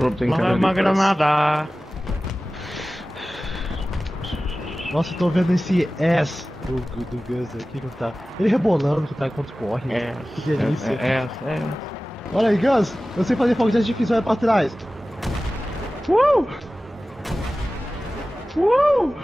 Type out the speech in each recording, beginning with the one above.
Pronto, ali uma granada. Nossa, eu tô vendo esse S do, do, do Gus aqui, não tá? Ele rebolando tá, enquanto corre. É, Que delícia. é, é, é. Olha aí, Gus, eu sei fazer fogo de artifício, olha pra trás. Uh! Uh!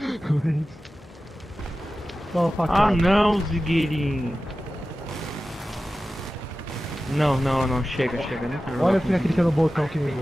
Toma pra cá. Ah não, Zigueirinho. Não, não, não, chega, chega, não Olha, jogar fica com- clicando no botão que louco.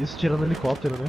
Isso tirando helicóptero, né?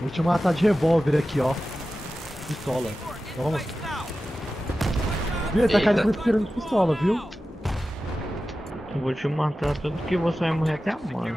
Vou te matar de revólver aqui, ó. Pistola. Toma. Viu? Ele tá caindo por tirando de pistola, viu? Eu Vou te matar tudo que você vai morrer até amanhã.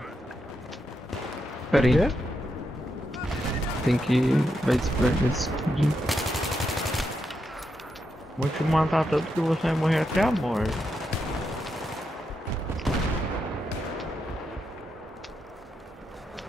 Pera aí, Quê? Tem que... Vai vai explodir. Vou te matar tanto que você vai morrer até a morte.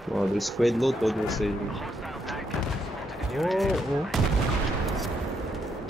Foda, o squad todo de vocês. né? Ô,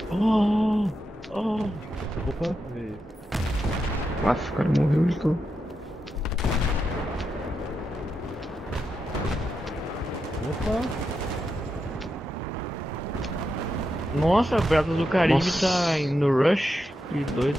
Oh, oh. ô. Opa, veio. Aff, o cara morreu de todo. Opa. Nossa, Piratas do Caribe Nossa. tá em- no Rush. Que doido.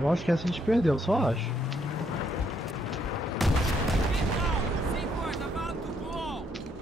Eu acho que essa a gente perdeu, só acho.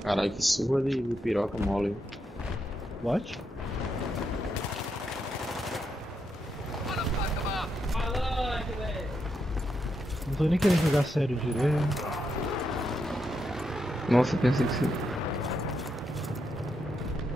Caralho, que surra de, de piroca mole. What? Não tô nem querendo jogar sério direito. Nossa, pensei que você...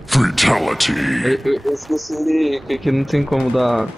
Fatality. Eu, eu- eu esqueci de... que- que não tem como dar...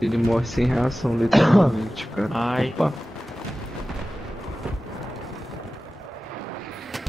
Ele morre sem reação, literalmente, cara. Ai. Opa.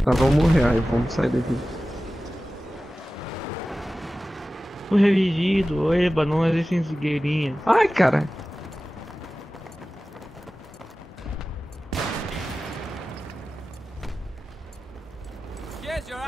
Tá, vamos morrer, aí vamos sair daqui. Fui revigido, eba, não existem zigueirinhas. Ai, cara.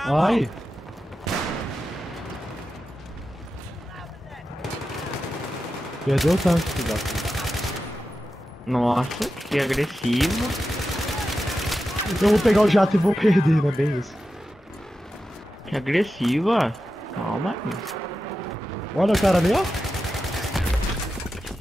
Ai! Perdeu o tanque, filho da puta. Nossa, que agressivo. Eu vou pegar o jato e vou perder, não é bem isso. Que agressiva. Calma aí. Olha o cara ali, ó.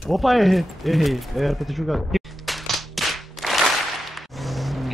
Opa, errei, errei. Era pra ter jogado.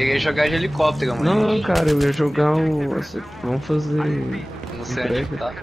Queria jogar de helicóptero, mano. Não, não, cara, eu ia jogar o... Vamos fazer... Não sei onde tá.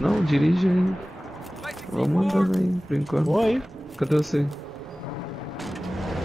Não, dirige aí. Vamos andando aí, por enquanto. Oi. Cadê você?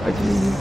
Vai dirigir.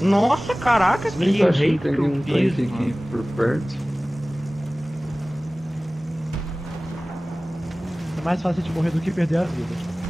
Nossa, caraca, que Nem acho que jeito tem fiz, tanque aqui por perto. É mais fácil de morrer do que perder a vida.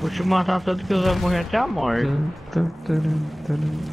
Vou te matar tanto que você vai morrer até a morte.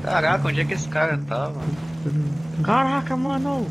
Caraca, onde é que esse cara tava? taran. Caraca, mano.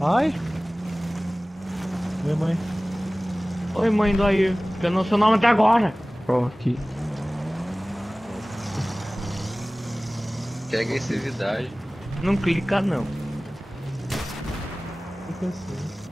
Ai! Minha mãe. Oi, mãe do Air. Não sei o nome até agora. Ó, aqui. Que agressividade. Não clica, não. Fica assim.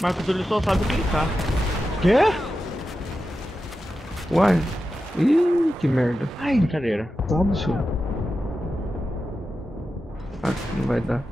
Marco Túlio só sabe clicar. Quê? Uai. Ih, que merda. Ai, brincadeira. Tá, bicho. Ah, não vai dar.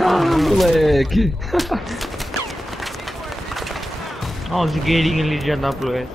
ah, moleque. Ó, o zigueirinho ali de AWS.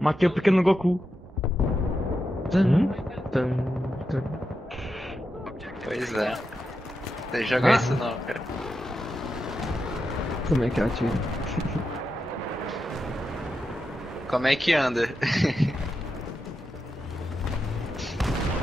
Matei o pequeno Goku. Tan, tan, Pois é. Não joga Ah. isso não, cara. Como é que atira? Como é que anda?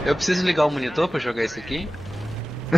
Eu preciso ligar o monitor pra jogar isso aqui?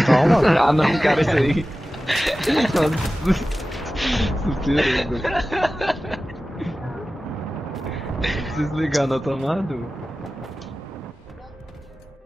Calma. ah, não, cara, isso aí. Suceiro, Preciso ligar na tomada?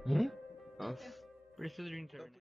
Hum? Nossa. Preciso de internet.